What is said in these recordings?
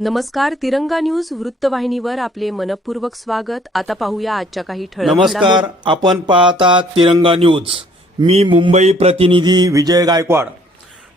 नमस्कार तिरंगा न्यूज वृत्तवाहिनीवर आपले मनपूर्वक स्वागत. आता पाहूया आजच्या काही ठळक नमस्कार. आपण पाहता तिरंगा न्यूज. मी मुंबई प्रतिनिधी विजय गायकवाड.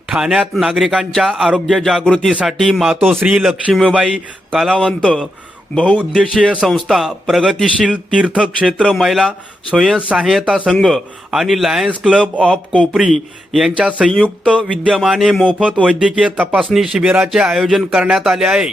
ठाण्यात नागरिकांच्या आरोग्य जागृतीसाठी मातोश्री लक्ष्मीबाई कलावंत बहुउद्देशीय संस्था प्रगतिशील तीर्थक्षेत्र महिला स्वयंसहाय्यता संघ आणि लायन्स क्लब ऑफ कोपरी यांच्या संयुक्त विद्यमाने मोफत वैद्यकीय तपासणी शिबिराचे आयोजन करण्यात आले आहे.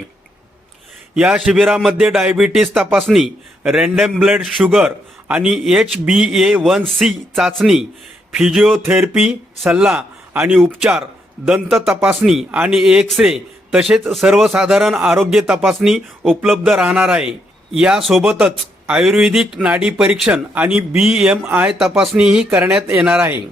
या शिबिरामध्ये डायबिटीस तपासणी रँडम ब्लड शुगर आणि H B A one C चाचणी फिजिओथेरपी सल्ला आणि उपचार दंत तपासणी आणि एक्स रे तसेच सर्वसाधारण आरोग्य तपासणी उपलब्ध राहणार आहे. यासोबतच आयुर्वेदिक नाडी परीक्षण आणि बी एम आय तपासणीही करण्यात येणार आहे.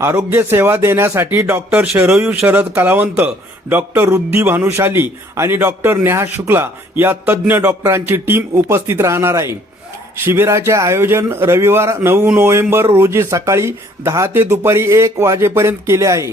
आरोग्य सेवा देण्यासाठी डॉक्टर शरयू शरद कलावंत डॉक्टर रुद्धी भानुशाली आणि डॉक्टर नेहा शुक्ला या तज्ज्ञ डॉक्टरांची टीम उपस्थित राहणार आहे. शिबिराचे आयोजन रविवार नऊ नोव्हेंबर रोजी सकाळी दहा ते दुपारी एक वाजेपर्यंत केले आहे.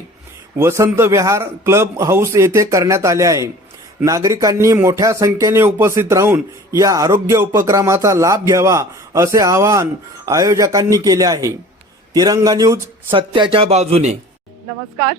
वसंत विहार क्लब हाऊस येथे करण्यात आले आहे. नागरिकांनी मोठ्या संख्येने उपस्थित राहून या आरोग्य उपक्रमाचा लाभ घ्यावा असे आवाहन आयोजकांनी केले आहे. तिरंगा न्यूज सत्याच्या बाजूने. नमस्कार.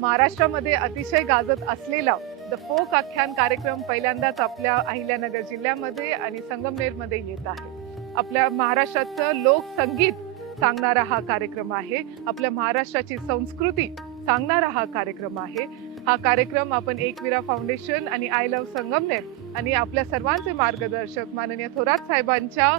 महाराष्ट्रामध्ये अतिशय गाजत असलेला द फोक आख्यान कार्यक्रम पहिल्यांदाच आपल्या अहिल्यानगर जिल्ह्यामध्ये आणि संगमनेरमध्ये येत आहे. आपल्या महाराष्ट्राचं लोकसंगीत सांगणारा हा कार्यक्रम आहे. आपल्या महाराष्ट्राची संस्कृती सांगणारा हा कार्यक्रम आहे. हा कार्यक्रम आपण एकविरा फाउंडेशन आणि आय लव्ह संगमनेर आणि आपल्या सर्वांचे मार्गदर्शक माननीय थोरात साहेबांच्या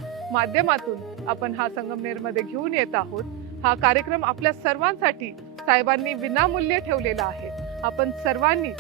माध्यमातून आपण हा संगमनेरमध्ये घेऊन येत आहोत. हा कार्यक्रम आपल्या सर्वांसाठी साहेबांनी विनामूल्य ठेवलेला आहे. आपण सर्वांनी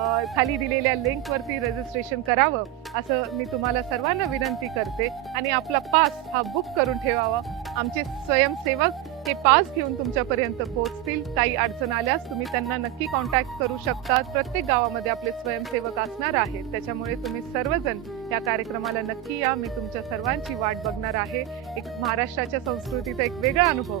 खाली दिलेल्या लिंकवरती रजिस्ट्रेशन करावं असं मी तुम्हाला सर्वांना विनंती करते. आणि आपला पास हा बुक करून ठेवावा. आमचे स्वयंसेवक हे पास घेऊन तुमच्यापर्यंत पोहोचतील. काही अडचण आल्यास तुम्ही त्यांना नक्की कॉन्टॅक्ट करू शकता. प्रत्येक गावामध्ये आपले स्वयंसेवक असणार आहेत त्याच्यामुळे तुम्ही सर्वजण या कार्यक्रमाला नक्की या. मी तुमच्या सर्वांची वाट बघणार आहे. एक महाराष्ट्राच्या संस्कृतीचा एक वेगळा अनुभव.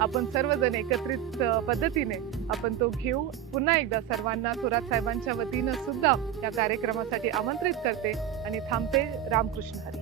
आपण सर्वजण एकत्रित पद्धतीने आपण तो घेऊ. पुन्हा एकदा सर्वांना थोरात साहेबांच्या वतीनं सुद्धा या कार्यक्रमासाठी आमंत्रित करते आणि थांबते रामकृष्ण हरी.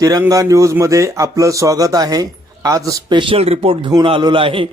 तिरंगा न्यूजमध्ये आपलं स्वागत आहे. आज स्पेशल रिपोर्ट घेऊन आलेलो आहे.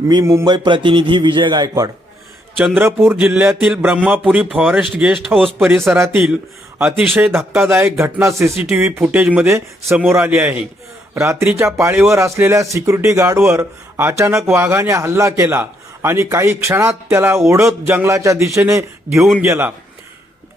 मी मुंबई प्रतिनिधी विजय गायकवाड. चंद्रपूर जिल्ह्यातील ब्रह्मापुरी फॉरेस्ट गेस्ट हाऊस परिसरातील अतिशय धक्कादायक घटना सी सी टी व्ही फुटेजमध्ये समोर आली आहे. रात्रीच्या पाळीवर असलेल्या सिक्युरिटी गार्डवर अचानक वाघाने हल्ला केला आणि काही क्षणात त्याला ओढत जंगलाच्या दिशेने घेऊन गेला.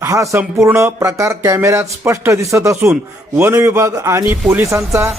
हा संपूर्ण प्रकार कॅमेऱ्यात स्पष्ट दिसत असून वन विभाग आणि पोलिसांचा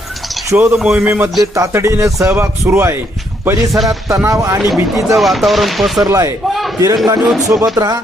शोध मोहिमेमध्ये तातडीने सहभाग सुरू आहे. परिसरात तणाव आणि भीतीचं वातावरण पसरलं आहे तिरंगा न्यूज सोबत राहा.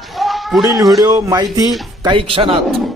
पुढील व्हिडिओ माहिती काही क्षणात.